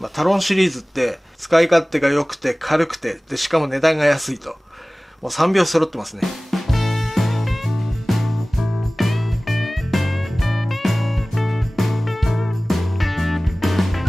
まあ、タロンシリーズって使い勝手が良くて軽くてでしかも値段が安いと。もう3秒揃ってますね。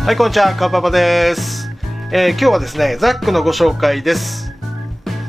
はいこんにちは。カパパです、えー今日はですねザックのご紹介です。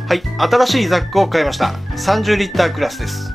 はい新しいザックを買いました。30リッタークラスです。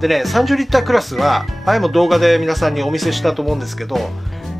でね30リッタークラスは前も動画で皆さんにお見せしたと思うんですけど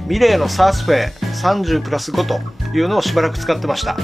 ミレーのサースフェ30プラス5というのをしばらく使ってました。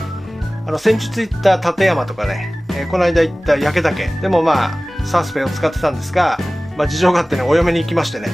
あの先日行った立山とかね、えーこの間行った焼岳。でもまあサースフェを使ってたんですが、まあ、事情があってねお嫁に行きましてね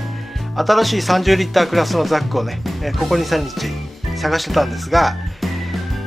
新しい30リッタークラスのザックをね、えーここ23日探してたんですが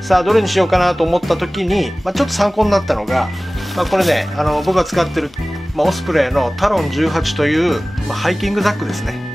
さあどれにしようかなと思った時に、まあ、ちょっと参考になったのが、まあ、これねあの僕が使ってる、まあ、オスプレイのタロン18という、まあ、ハイキングザックですね。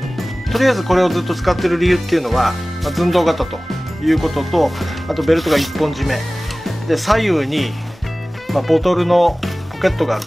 とりあえずこれをずっと使ってる理由っていうのは、まあ、寸胴型ということとあとベルトが1本締め。で左右に、まあ、ボトルのポケットがある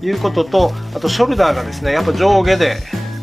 ということとあとショルダーがですねやっぱ上下で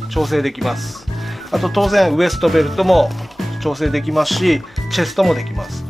調整できます。あと当然ウエストベルトも調整できますしチェストもできます。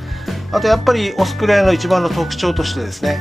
あとやっぱりオスプレイの一番の特徴としてですね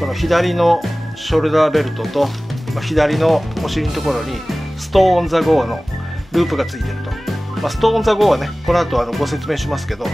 この左のショルダーベルトと、まあ左のお尻のところに Stow-on-the-Go のループがついてると、まあ、 Stow-on-the-Go はねこの後あのご説明しますけど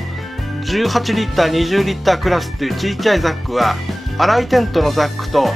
18リッター20リッタークラスっていうちっちゃいザックはアライテントのザックと、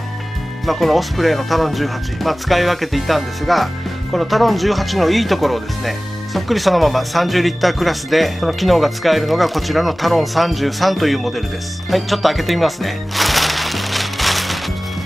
まあ、このオスプレイのタロン18、まあ、使い分けていたんですがこのタロン18のいいところをですねそっくりそのまま30リッタークラスでその機能が使えるのがこちらのタロン33というモデルです。はいちょっと開けてみますね。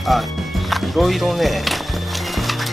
あいろいろね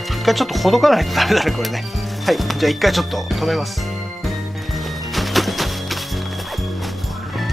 一回ちょっとほどかないとダメだねこれね。はいじゃあ一回ちょっと止めます。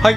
はい。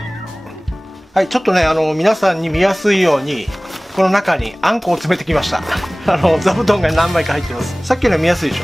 はいちょっとねあの皆さんに見やすいようにこの中にあんこを詰めてきました。あの座布団が何枚か入ってます。さっきの見やすいでし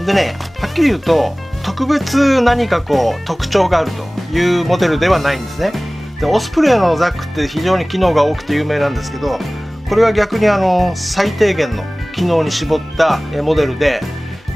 ょ。でねはっきり言うと特別何かこう特徴があるというモデルではないんですね。でオスプレイのザックって非常に機能が多くて有名なんですけどこれは逆にあの最低限の機能に絞ったモデルで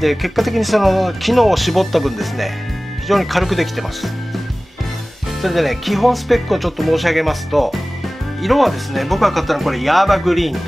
で結果的にその機能を絞った分ですね非常に軽くできてます。それでね基本スペックをちょっと申し上げますと色はですね僕が買ったのはこれヤーバグリーン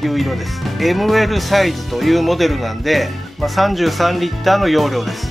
という色です。ML サイズというモデルなんで、まあ、33リッターの容量です。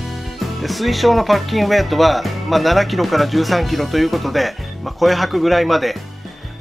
で推奨のパッキンウェイトは、まあ、7キロから13キロということで、まあ、声吐くぐらいまで。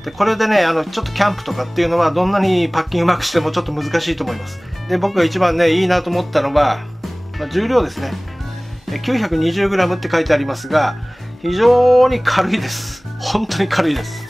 でこれでねあのちょっとキャンプとかっていうのはどんなにパッキンうまくしてもちょっと難しいと思います。で僕が一番ねいいなと思ったのは、まあ、重量ですね。920g って書いてありますが非常に軽いです。本当に軽いです。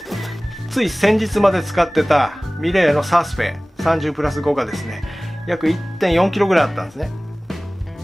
つい先日まで使ってたミレーのサースフェ30プラス5がですね約 1.4kg ぐらいあったんですね。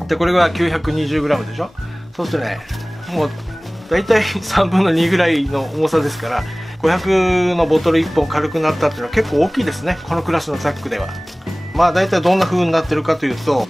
でこれが 920g でしょ？そうするとねもう大体3分の2ぐらいの重さですから500のボトル1本軽くなったっていうのは結構大きいですね。このクラスのザックでは。まあ大体どんな風になってるかというと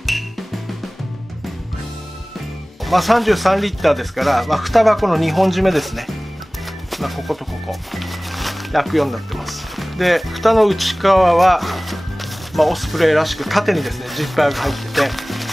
まあ33リッターですから、まあ、蓋はこの2本締めですね、まあ、こことここ。楽ようになってます。で蓋の内側は、まあ、オスプレイらしく縦にですねジッパーが入ってて、ま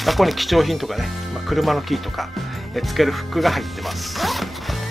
あ、ここに貴重品とかね、まあ、車のキーとかえつけるフックが入ってます。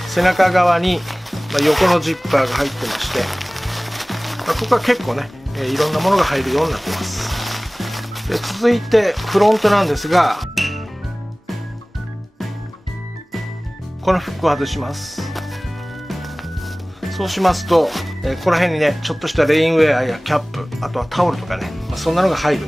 背中側に、まあ、横のジッパーが入ってまして、まあ、ここは結構ね、えいろんなものが入るようになってます。で続いてフロントなんですがこのフックを外します。そうしますと、えーここら辺にねちょっとしたレインウェアやキャップあとはタオルとかね、まあ、そんなのが入る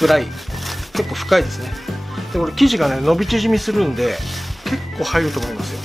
ぐらい結構深いですね。でこれ生地がね伸び縮みするんで結構入ると思いますよ。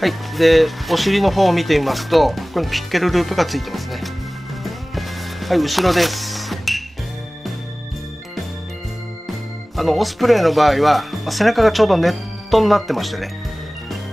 はい。でお尻の方を見てみますとここにピッケルループがついてますね。はい後ろです。あのオスプレイの場合は、まあ背中がちょうどネットになってましてね。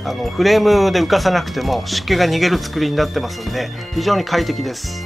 あのフレームで浮かさなくても湿気が逃げる作りになってますんで非常に快適です。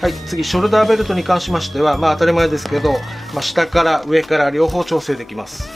はい次ショルダーベルトに関しましてはまあ当たり前ですけど、まあ、下から上から両方調整できます。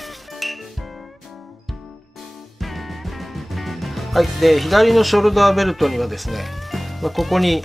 はいで左のショルダーベルトにはですね、まあ、ここに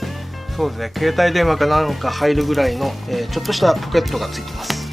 そうですね携帯電話かなんか入るぐらいの、えーちょっとしたポケットがついてます。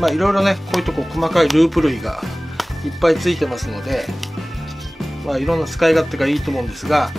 まあいろいろねこういうとこ細かいループ類がいっぱいついてますのでまあいろんな使い勝手がいいと思うんですが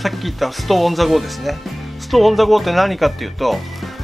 さっき言った Stow-on-the-Go ですね。 Stow-on-the-Go って何かっていうと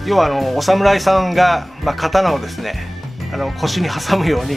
要はあのお侍さんが、まあ、刀をですねあの腰に挟むように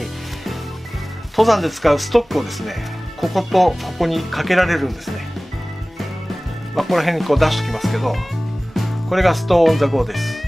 登山で使うストックをですねこことここにかけられるんですね、まあ、この辺にこう出しておきますけどこれがストーン・オン・ザ・ゴーです。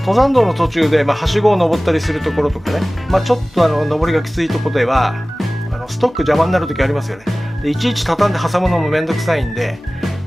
登山道の途中で、まあ、はしごを登ったりするところとかね、まあ、ちょっとあの登りがきついところではあのストック邪魔になる時ありますよね。でいちいち畳んで挟むのもめんどくさいんで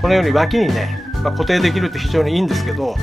このように脇にね、まあ、固定できるって非常にいいんですけど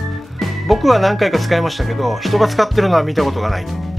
僕は何回か使いましたけど人が使ってるのは見たことがないと。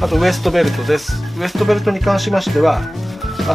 あとウエストベルトです。ウエストベルトに関しましては、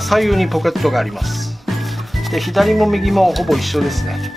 左右にポケットがあります。で左も右もほぼ一緒ですね。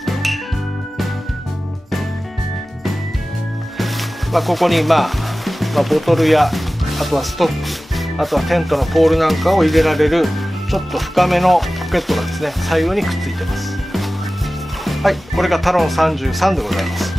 まあ、ここに、まあ、まあ、ボトルやあとはストックあとはテントのポールなんかを入れられるちょっと深めのポケットがですね左右にくっついてます。はいこれがタロン33でございます、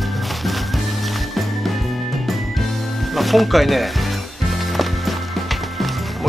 まあ、今回ね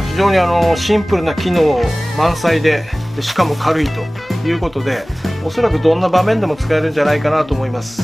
非常にあのシンプルな機能満載ででしかも軽いということでおそらくどんな場面でも使えるんじゃないかなと思います。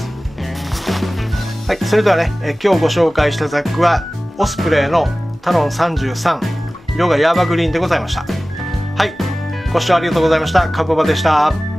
はいそれではね、え今日ご紹介したザックはオスプレイのタロン33色がヤーバグリーンでございました。はいご視聴ありがとうございました。カブバでした。